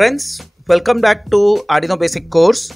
Friends, welcome back to Arduino Basic course.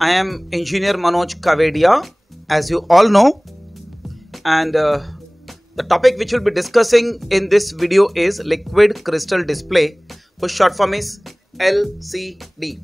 I am Engineer Manoj Kavedia, as you all know, and uh, the topic which we'll be discussing in this video is liquid crystal display, whose short form is LCD.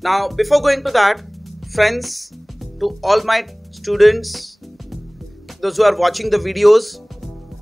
Now, before going to that, friends, to all my students, those who are watching the videos,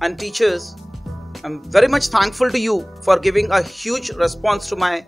and teachers, I'm very much thankful to you for giving a huge response to my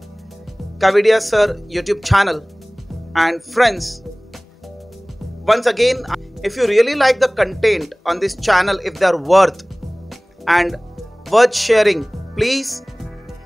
Kavedia Sir YouTube channel. And friends, once again, if you really like the content on this channel, if they're worth and worth sharing, please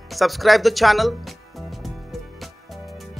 subscribe the channel,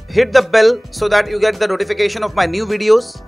hit the bell so that you get the notification of my new videos,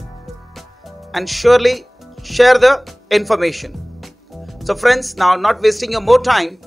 and surely share the information. So friends, now not wasting your more time,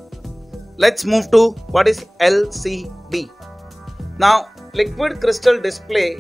let's move to what is LCD. Now, liquid crystal display,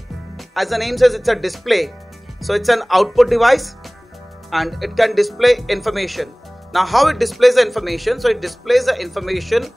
as the name says, it's a display. So it's an output device and it can display information. Now, how it displays the information? So it displays the information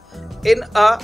in a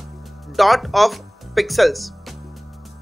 dot of pixels.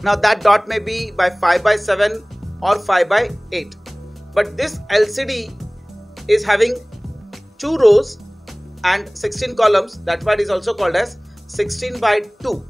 Now that dot may be by 5 by 7 or 5 by 8. But this LCD is having two rows and 16 columns. That's why it is also called as 16 by 2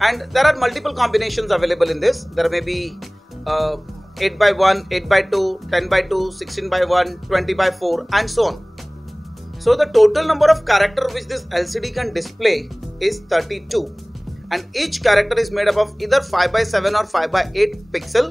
and there are multiple combinations available in this. There may be uh, 8 by 1 8 by 2 10 by 2 16 by 1 20 by 4 and so on. So the total number of character which this lcd can display is 32 and each character is made up of either 5 by 7 or 5 by 8 pixel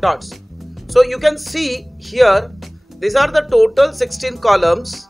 dots. So you can see here these are the total 16 columns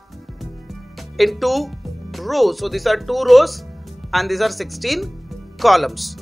in two rows. So these are two rows and these are 16 columns.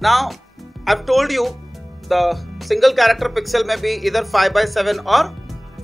Now I've told you the single character pixel may be either 5 by 7 or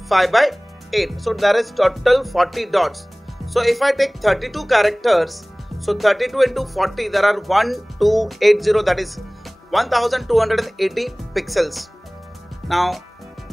5 by 8. So there is total 40 dots. So if I take 32 characters, so 32 into 40 there are 1280 that is 1280 pixels. Now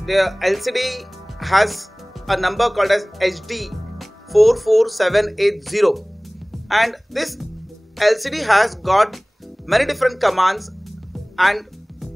the LCD has a number called as HD 44780 and this LCD has got many different commands and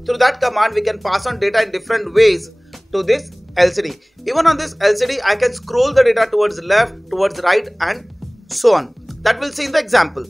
through that command we can pass on data in different ways to this LCD. Even on this LCD I can scroll the data towards left, towards right and so on. That we'll see in the example.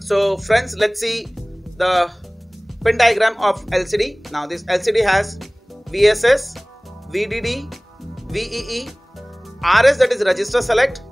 So friends let's see the pin diagram of LCD. Now this LCD has VSS VDD, VEE, RS that is register select,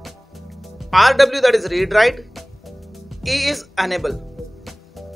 RW that is read write, E is enable,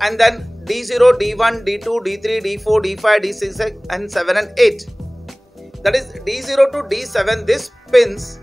and then D0, D1, D2, D3, D4, D5, D6, and 7 and 8. That is D0 to D7. These pins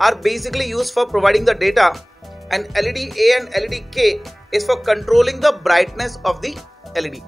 are basically used for providing the data, and LED A and LED K is for controlling the brightness of the LED.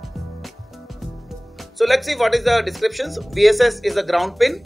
So let's see what is the descriptions. VSS is the ground pin,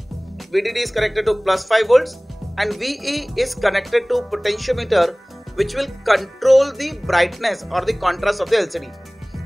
VDD is connected to plus 5 volts and VE is connected to potentiometer which will control the brightness or the contrast of the LCD.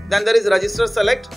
Then there is register select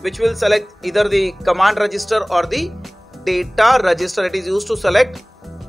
which will select either the command register or the data register. It is used to select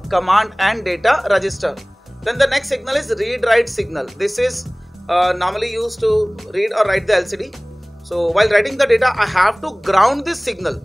command and data register. Then the next signal is read write signal. This is uh, normally used to read or write the LCD so while writing the data, I have to ground this signal.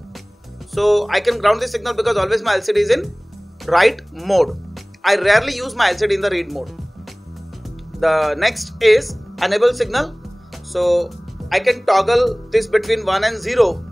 So I can ground this signal because always my LCD is in write mode. I rarely use my LCD in the read mode. The next is enable signal. So I can toggle this between 1 and 0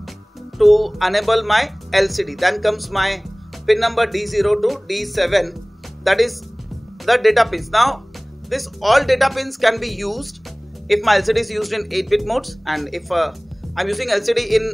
to enable my LCD. Then comes my pin number D0 to D7 that is the data pins. Now this all data pins can be used if my LCD is used in 8-bit modes and if uh, I'm using LCD in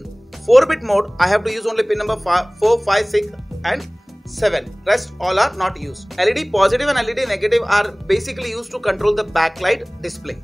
4-bit mode, I have to use only pin number 4, 5, 6 and 7. Rest all are not used. LED positive and LED negative are basically used to control the backlight display.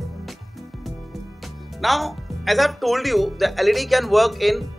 Now, as I've told you, the LED can work in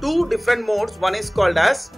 two different modes. One is called as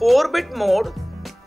4-bit mode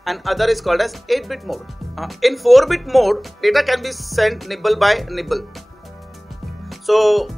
and other is called as 8-bit mode. Uh, in 4-bit mode, data can be sent nibble by nibble. So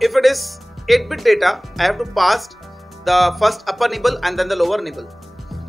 if it is 8-bit data, I have to pass the first upper nibble and then the lower nibble.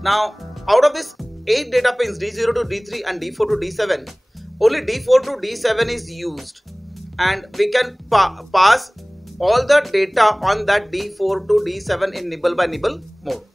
Now out of this 8 data pins D0 to D3 and D4 to D7, only D4 to D7 is used and we can pa pass all the data on that D4 to D7 in nibble by nibble mode.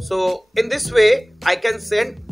So in this way, I can send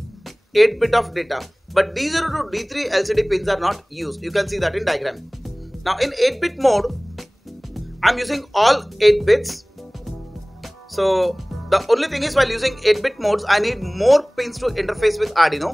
8 bit of data. But D0 to D3 LCD pins are not used. You can see that in diagram. Now in 8 bit mode, I'm using all 8 bits. So the only thing is while using 8 bit modes, I need more pins to interface with Arduino.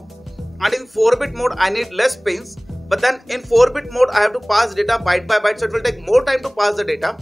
And in 4 bit mode, I need less pins but then in 4-bit mode I have to pass data byte by byte so it will take more time to pass the data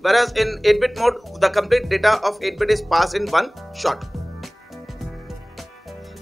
whereas in 8-bit mode the complete data of 8-bit is passed in one shot.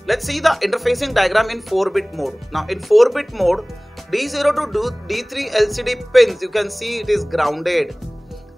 Let's see the interfacing diagram in 4-bit mode. Now in 4-bit mode D0 to D3 LCD pins you can see it is grounded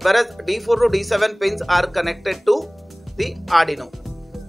whereas D4 to D7 pins are connected to the Arduino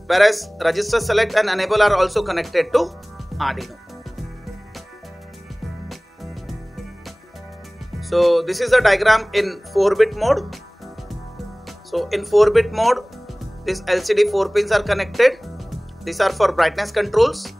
whereas register select and enable are also connected to Arduino. So this is a diagram in 4-bit mode. So in 4-bit mode, this LCD 4 pins are connected. These are for brightness controls.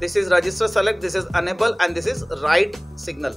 This is register select, this is enable and this is write signal.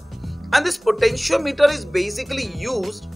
And this potentiometer is basically used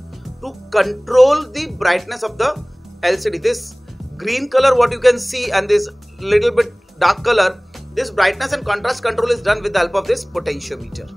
to control the brightness of the LCD. This green color what you can see and this little bit dark color, this brightness and contrast control is done with the help of this potentiometer.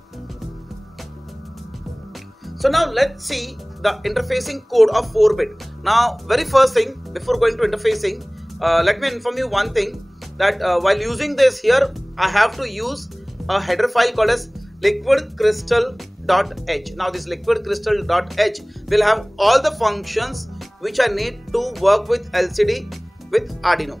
So now let's see the interfacing code of 4-bit. Now very first thing before going to interfacing, uh, let me inform you one thing that uh, while using this here I have to use a header file called as liquid crystal.h. Now this liquid crystal.h will have all the functions which I need to work with LCD with Arduino.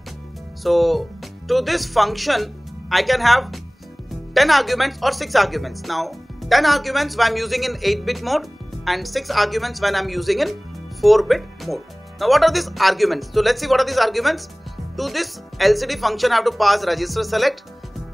So to this function I can have 10 arguments or 6 arguments. Now 10 arguments when I'm using in 8-bit mode and 6 arguments when I'm using in 4-bit mode. Now what are these arguments? So let's see what are these arguments. To this LCD function I have to pass register select,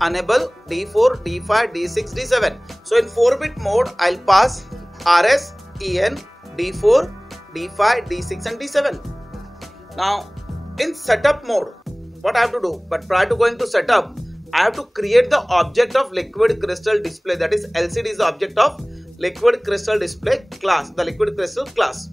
enable D4, D5, D6, D7. So in 4-bit mode I'll pass RS, EN, D4, D5, D6 and D7. Now in setup mode what I have to do? But prior to going to setup I have to create the object of liquid crystal display that is LCD is the object of liquid crystal display class the liquid crystal class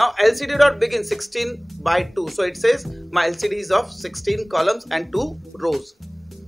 now lcd dot begin 16 by 2 so it says my lcd is of 16 columns and 2 rows.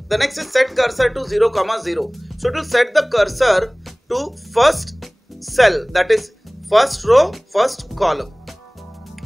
The next is set cursor to 0 comma 0 so it will set the cursor to first cell that is first row first column.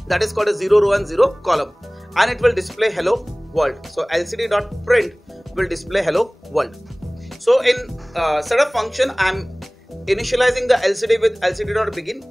That is called a 0 row and 0 column. And it will display hello world. So lcd dot print will display hello world. So in uh, setup function, I'm initializing the LCD with LCD.begin.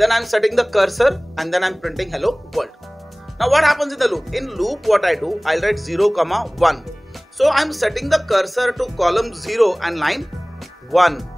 Then I'm setting the cursor and then I'm printing hello world. Now what happens in the loop? In loop, what I do, I'll write 0, comma 1. So I'm setting the cursor to column 0 and line 1.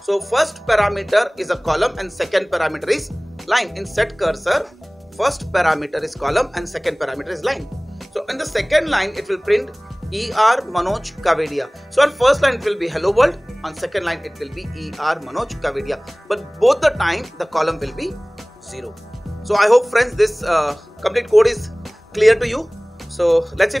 So first parameter is a column and second parameter is line. In set cursor, first parameter is column and second parameter is line. So in the second line, it will print ER Manoj Kavedia. So on first line it will be hello world, on second line it will be ER Manoj Kavedia. But both the time the column will be 0. So I hope friends this uh, complete code is clear to you. So let's see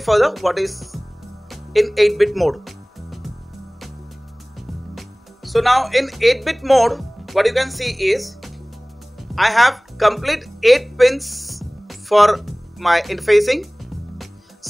further what is in 8-bit mode. So now in 8-bit mode what you can see is I have complete 8 pins for my interfacing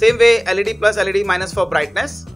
same way LED plus LED minus for brightness.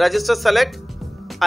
Register select,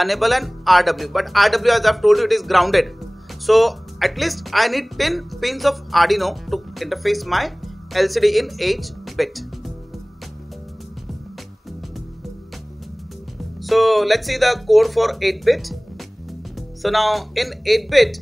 enable and RW. But RW as I've told you it is grounded. So at least I need 10 pins of Arduino to interface my LCD in 8 bit. So let's see the code for 8 bit. So now in 8 bit,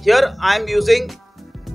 here I am using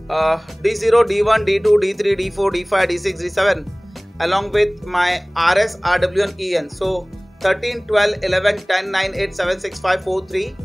uh, D0, D1, D2, D3, D4, D5, D6, D7 along with my RS, RW and EN. So 13, 12, 11, 10, 9, 8, 7, 6, 5, 4, 3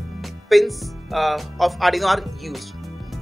pins uh, of Arduino are used.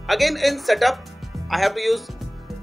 Again in setup, I have to use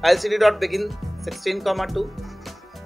lcd.begin 16, 2,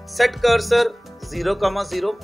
set cursor 0, 0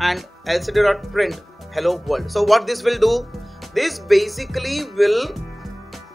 and lcd.print hello world. So what this will do, this basically will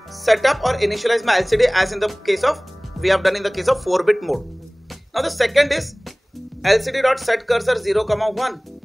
set up or initialize my LCD as in the case of we have done in the case of 4-bit mode. Now the second is LCD dot set cursor 0, comma 1.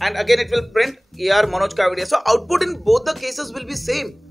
and again it will print ER Manoj Kavedia. So output in both the cases will be same.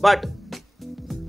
But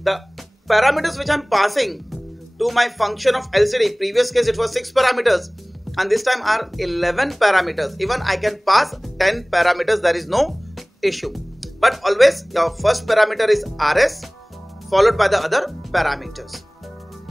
the parameters which I'm passing to my function of LCD, previous case it was 6 parameters and this time are 11 parameters. Even I can pass 10 parameters, there is no issue. But always your first parameter is RS followed by the other parameters.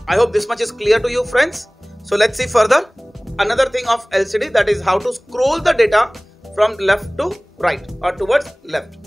I hope this much is clear to you friends. So let's see further. Another thing of LCD that is how to scroll the data from left to right or towards left.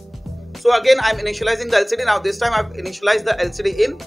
So again I'm initializing the LCD. Now this time I've initialized the LCD in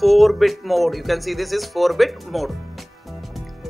4-bit mode. You can see this is 4-bit mode.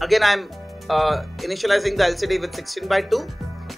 Again I'm uh, initializing the LCD with 16 by 2.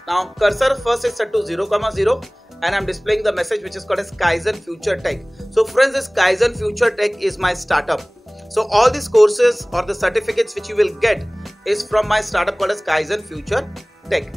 Now cursor first is set to 0, comma 0 and I'm displaying the message which is called as Kaizen Future Tech. So friends this Kaizen Future Tech is my startup. So all these courses or the certificates which you will get is from my startup called as Kaizen Future Tech.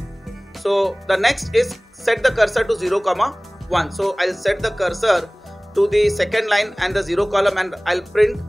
So the next is set the cursor to 0 comma 1. So I'll set the cursor to the second line and the 0 column and I'll print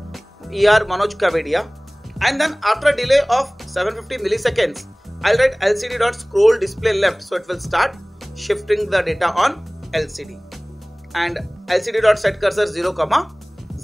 ER Manoj Kavedia. And then after a delay of 750 milliseconds, I'll write LCD dot scroll display left. So it will start shifting the data on LCD. And LCD dot set cursor 0 comma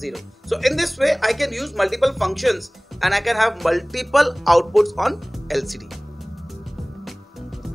0. So in this way, I can use multiple functions and I can have multiple outputs on LCD.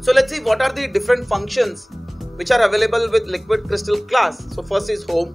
So let's see what are the different functions which are available with liquid crystal class. So first is home.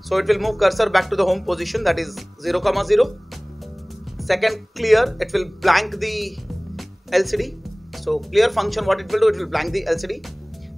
So it will move cursor back to the home position that is 0 comma 0. Second clear it will blank the LCD. So clear function what it will do it will blank the LCD.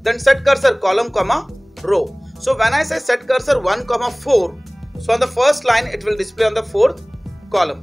Then set cursor column comma row. So when I say set cursor 1 comma 4 so on the first line it will display on the fourth column.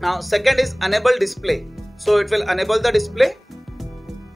Now second is enable display. So it will enable the display.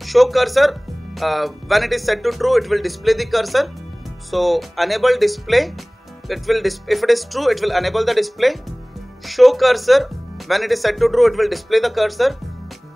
Show cursor uh, when it is set to true it will display the cursor. So enable display it will if it is true it will enable the display. Show cursor when it is set to true it will display the cursor.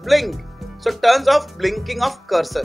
Blink. So turns off blinking of cursor.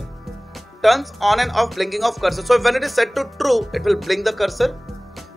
Turns on and off blinking of cursor. So when it is set to true it will blink the cursor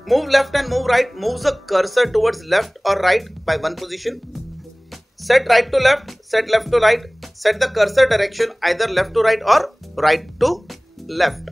move left and move right moves the cursor towards left or right by one position set right to left set left to right set the cursor direction either left to right or right to left.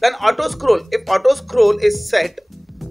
Then auto scroll. If auto scroll is set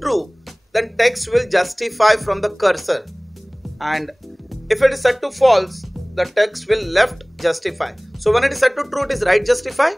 true, then text will justify from the cursor. And if it is set to false, the text will left justify. So when it is set to true, it is right justify.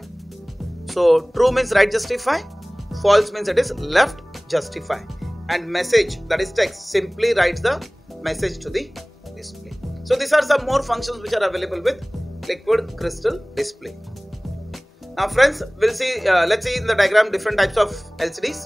So true means right justify, false means it is left justify. And message that is text simply writes the message to the display. So these are some more functions which are available with liquid crystal display. Now friends, we'll see, uh, let's see in the diagram different types of LCDs.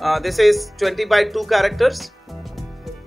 Uh, this is 20 by 2 characters.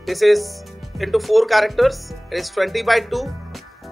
This is into 4 characters. It is 20 by 2.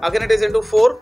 Again it is into 4.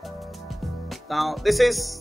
Now this is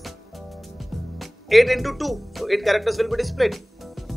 8 into 2. So 8 characters will be displayed.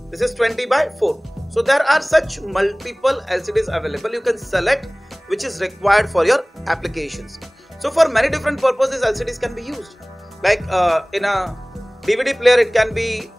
This is 20 by 4. So there are such multiple LCDs available. You can select which is required for your applications. So for many different purposes LCDs can be used. Like uh, in a DVD player it can be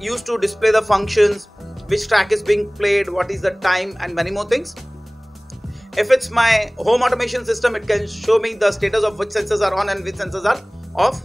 used to display the functions, which track is being played, what is the time and many more things. If it's my home automation system it can show me the status of which sensors are on and which sensors are off.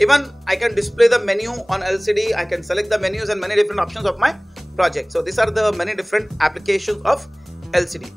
Even I can display the menu on LCD, I can select the menus and many different options of my project. So these are the many different applications of LCD.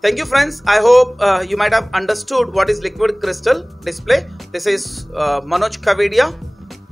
Thank you friends. I hope uh, you might have understood what is liquid crystal display. This is uh, Manoj Kavedia.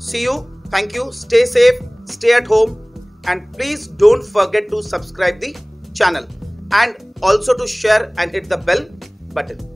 See you. Thank you. Stay safe. Stay at home. And please don't forget to subscribe the channel and also to share and hit the bell button.